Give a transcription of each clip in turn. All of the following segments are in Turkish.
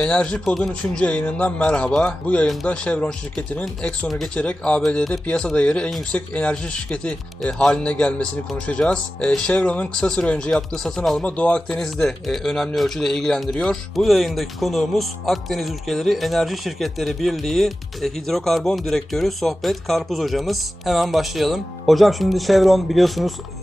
Enerji Pod'un 3. yayınından merhaba. Bu yayında Chevron şirketinin Exxon'u geçerek ABD'de piyasa değeri en yüksek enerji şirketi e, haline gelmesini konuşacağız. E, Chevron'un kısa süre önce yaptığı satın alma Doğu Akdeniz'i de e, önemli ölçüde ilgilendiriyor. Bu yayındaki konuğumuz Akdeniz Ülkeleri Enerji Şirketleri Birliği Hidrokarbon Direktörü Sohbet Karpuz hocamız. Hemen başlayalım. Hocam şimdi Chevron biliyorsunuz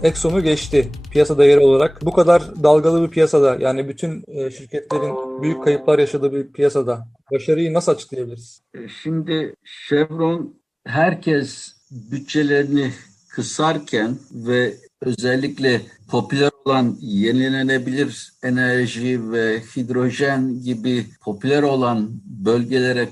Exxon'u geçti piyasa değeri olarak. Bu kadar dalgalı bir piyasada yani bütün e, şirketlerin büyük kayıplar yaşadığı bir piyasada başarıyı nasıl açıklayabiliriz? E, Şimdi Chevron herkes bütçelerini kısarken ve özellikle popüler olan yenilenebilir enerji ve hidrojen gibi popüler olan bölgelere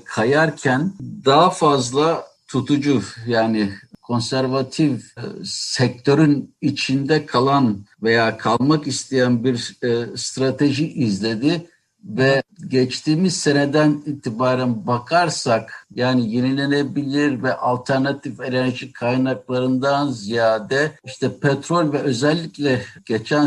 kayarken daha fazla tutucu yani konservatif e, sektörün içinde kalan veya kalmak isteyen bir e, strateji izledi ve geçtiğimiz seneden itibaren bakarsak yani yenilenebilir ve alternatif enerji kaynaklarından ziyade işte petrol ve özellikle geçen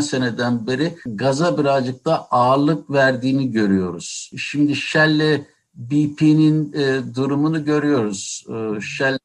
seneden beri gaza birazcık da ağırlık verdiğini görüyoruz. Şimdi Shell'le BP'nin e, durumunu görüyoruz. E, Shell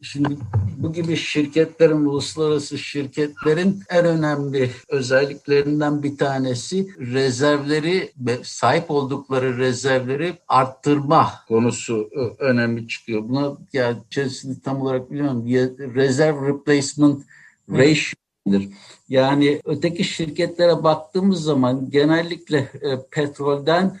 şimdi bu gibi şirketlerin, uluslararası şirketlerin en önemli özelliklerinden bir tanesi rezervleri ve sahip oldukları rezervleri arttırma konusu önemli çıkıyor. Buna ya içerisinde tam olarak biliyorum. Reserve replacement ratio'dur. Yani öteki şirketlere baktığımız zaman genellikle e, petrolden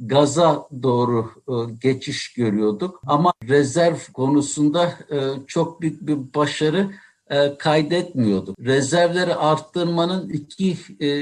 gaza doğru e, geçiş görüyorduk. Ama rezerv konusunda e, çok büyük bir başarı e, kaydetmiyorduk. Rezervleri arttırmanın iki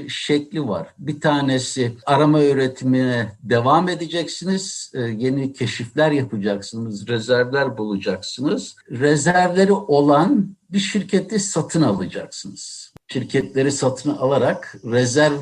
şekli var. Bir tanesi arama üretimine devam edeceksiniz. Yeni keşifler yapacaksınız. Rezervler bulacaksınız. Rezervleri olan bir şirketi satın alacaksınız şirketleri satın alarak rezerv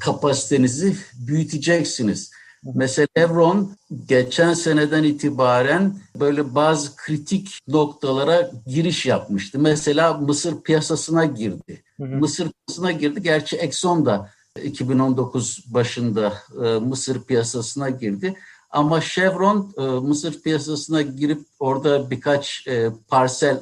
kapasitenizi büyüteceksiniz. Mesela Chevron geçen seneden itibaren böyle bazı kritik noktalara giriş yapmıştı. Mesela Mısır piyasasına girdi. Hı hı. Mısır piyasasına girdi. Gerçi Exxon da 2019 başında e, Mısır piyasasına girdi. Ama Chevron e, Mısır piyasasına girip orada birkaç e, parsel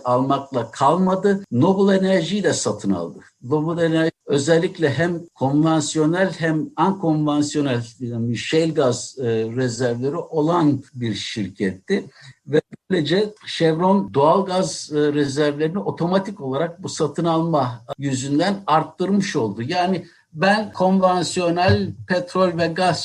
almakla kalmadı. Noble Enerji'yi de satın aldı. Noble Enerji özellikle hem konvansiyonel hem unkonvansiyonel yani shale gaz e, rezervleri olan bir şirketti. Ve böylece Chevron doğal gaz rezervlerini otomatik olarak bu satın alma yüzünden arttırmış oldu. Yani ben konvansiyonel petrol ve gaz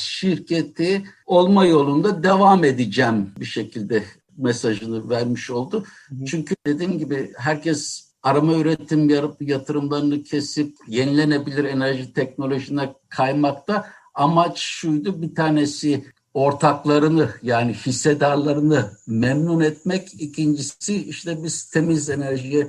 şirketi olma yolunda devam edeceğim bir şekilde mesajını vermiş oldu. Çünkü dediğim gibi herkes arama üretim yatırımlarını kesip yenilenebilir enerji teknolojisine kaymakta. Amaç şuydu bir tanesi ortaklarını yani hissedarlarını memnun etmek. İkincisi işte biz temiz enerjiye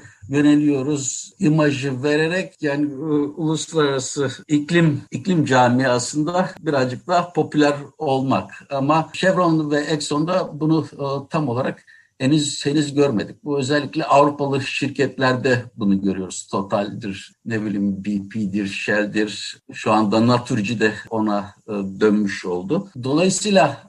yöneliyoruz imajı vererek yani e, uluslararası iklim iklim camiasında birazcık daha popüler olmak. Ama Chevron ve Exxon'da bunu e, tam olarak henüz henüz görmedik. Bu özellikle Avrupalı şirketlerde bunu görüyoruz. Total'dir, ne bileyim BP'dir, Shell'dir. Şu anda Naturgy de ona e, dönmüş oldu. Dolayısıyla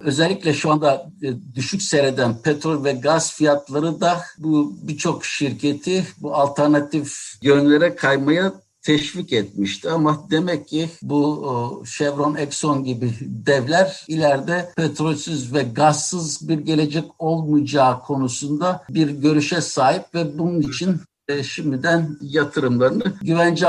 özellikle şu anda e, düşük seyreden petrol ve gaz fiyatları da bu birçok şirketi bu alternatif yönlere kaymaya teşvik etmişti ama demek ki bu Chevron, Exxon gibi devler ileride petrolsüz ve gazsız bir gelecek olmayacağı konusunda bir görüşe sahip ve bunun için e, şimdiden yatırımlarını güvence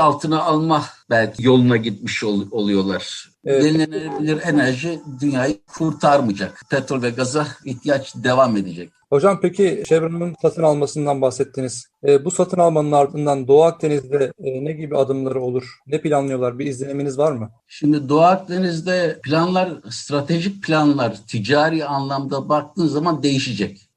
altına alma belki yoluna gitmiş ol, oluyorlar. Yenilenebilir enerji dünyayı kurtarmayacak. Petrol ve gaza ihtiyaç devam edecek. Hocam peki Chevron'un satın almasından bahsettiniz. E, bu satın almanın ardından Doğu Akdeniz'de e, ne gibi adımları olur? Ne planlıyorlar? Bir izleniminiz var mı? Şimdi Doğu Akdeniz'de planlar, stratejik planlar ticari anlamda baktığın zaman değişecek.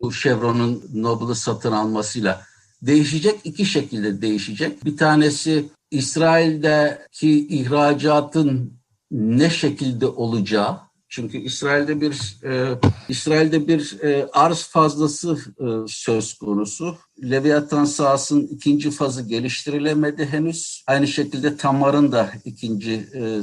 Bu Chevron'un Noble'ı satın almasıyla değişecek. iki şekilde değişecek. Bir tanesi İsrail'deki ihracatın ne şekilde olacağı Çünkü İsrail'de bir e, İsrail'de bir e, arz fazlası e, söz konusu. Leviathan sahasının ikinci fazı geliştirilemedi henüz. Aynı şekilde Tamar'ın da ikinci e,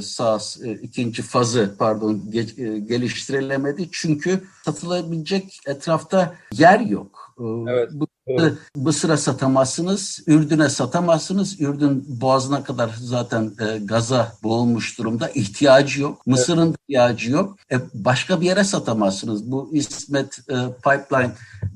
sahası, e, ikinci fazı pardon ge- e, geliştirilemedi. Çünkü satılabilecek etrafta yer yok. E, Evet. Bu Evet. Mısır'a satamazsınız, Ürdün'e satamazsınız. Ürdün boğazına kadar zaten e, gaza boğulmuş durumda. İhtiyacı yok. Mısır'ın ihtiyacı yok. E, başka bir yere satamazsınız. Bu İsmet e, Pipeline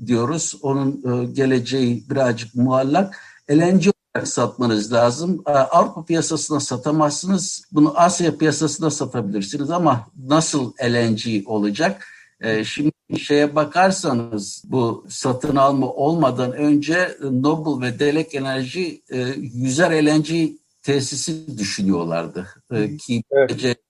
diyoruz. Onun e, geleceği birazcık muallak. LNG olarak satmanız lazım. E, Avrupa piyasasına satamazsınız. Bunu Asya piyasasına satabilirsiniz ama nasıl LNG olacak? E, şimdi şeye bakarsanız bu satın alma olmadan önce Noble ve Delek Enerji e, yüzer LNG tesisi düşünüyorlardı. E, ki Evet.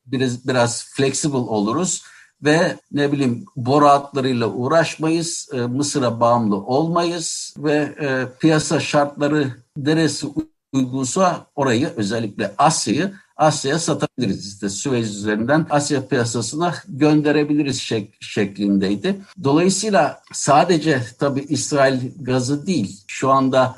biraz, biraz flexible oluruz ve ne bileyim boru hatlarıyla uğraşmayız, e, Mısır'a bağımlı olmayız ve e, piyasa şartları neresi uygunsa orayı özellikle Asya'yı Asya'ya satabiliriz. İşte Süveyş üzerinden Asya piyasasına gönderebiliriz şek- şeklindeydi. Dolayısıyla sadece tabii İsrail gazı değil, şu anda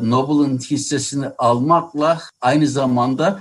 Noble'ın hissesini almakla aynı zamanda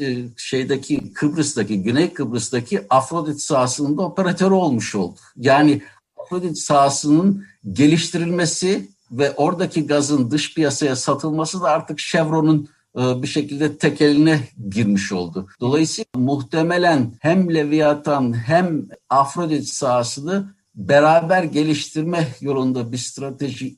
e, şeydeki Kıbrıs'taki Güney Kıbrıs'taki Afrodit sahasının da operatörü olmuş oldu. Yani Afrodit sahasının geliştirilmesi ve oradaki gazın dış piyasaya satılması da artık Chevron'un bir şekilde tek eline girmiş oldu. Dolayısıyla muhtemelen hem Leviathan hem Afrodit sahasını beraber geliştirme yolunda bir strateji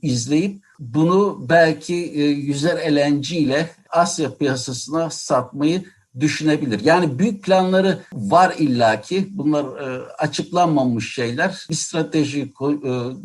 izleyip bunu belki e, yüzer LNG ile Asya piyasasına satmayı düşünebilir. Yani büyük planları var illaki. Bunlar e, açıklanmamış şeyler. Bir strateji e,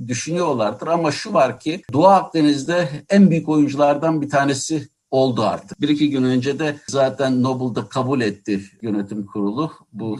düşünüyorlardır ama şu var ki Doğu Akdeniz'de en büyük oyunculardan bir tanesi oldu artık. Bir iki gün önce de zaten Noble'da kabul etti yönetim kurulu bu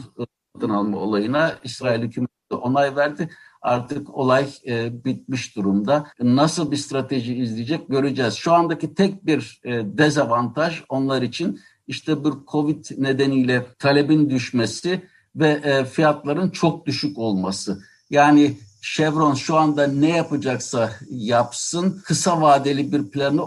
satın alma olayına. İsrail hükümeti onay verdi. Artık olay e, bitmiş durumda. Nasıl bir strateji izleyecek göreceğiz. Şu andaki tek bir e, dezavantaj onlar için işte bir Covid nedeniyle talebin düşmesi ve e, fiyatların çok düşük olması. Yani Chevron şu anda ne yapacaksa yapsın kısa vadeli bir planı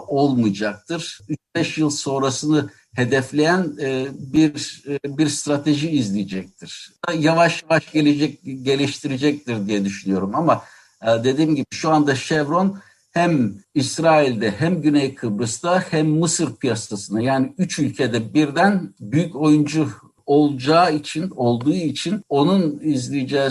olmayacaktır. 3-5 yıl sonrasını hedefleyen e, bir e, bir strateji izleyecektir. Yavaş yavaş gelecek geliştirecektir diye düşünüyorum ama e, dediğim gibi şu anda Chevron hem İsrail'de hem Güney Kıbrıs'ta hem Mısır piyasasına yani üç ülkede birden büyük oyuncu olacağı için, olduğu için onun izleyeceği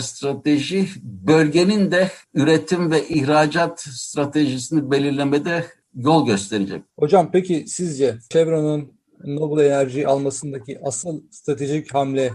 strateji bölgenin de üretim ve ihracat stratejisini belirlemede yol gösterecek. Hocam peki sizce Chevron'un Noble Energy almasındaki asıl stratejik hamle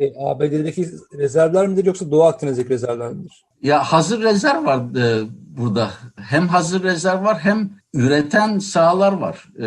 e, ABD'deki rezervler midir yoksa Doğu Akdeniz'deki rezervler midir? Ya hazır rezerv var e, burada. Hem hazır rezerv var hem üreten sahalar var. E,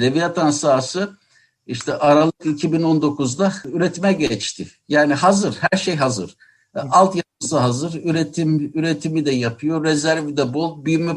Leviathan sahası işte Aralık 2019'da üretime geçti. Yani hazır, her şey hazır. E, Altyapısı hazır, üretim üretimi de yapıyor, rezervi de bol, büyüme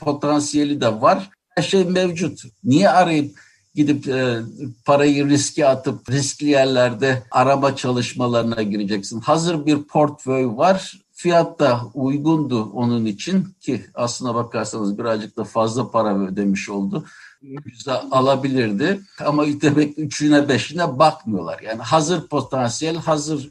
potansiyeli de var. Her şey mevcut. Niye arayıp gidip e, parayı riske atıp riskli yerlerde arama çalışmalarına gireceksin? Hazır bir portföy var. Fiyat da uygundu onun için ki aslına bakarsanız birazcık da fazla para ödemiş oldu. Bize alabilirdi ama demek üçüne beşine bakmıyorlar. Yani hazır potansiyel, hazır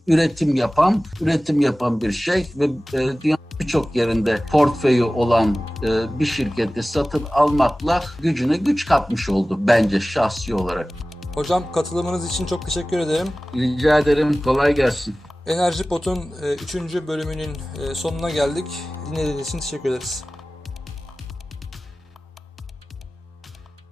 üretim yapan, üretim yapan bir şey ve e, dünyanın birçok yerinde portföyü olan e, bir şirketi satın almakla gücüne güç katmış oldu bence şahsi olarak. Hocam katılımınız için çok teşekkür ederim. Rica ederim kolay gelsin. Enerji Pot'un 3. bölümünün e, sonuna geldik. Dinlediğiniz için teşekkür ederiz.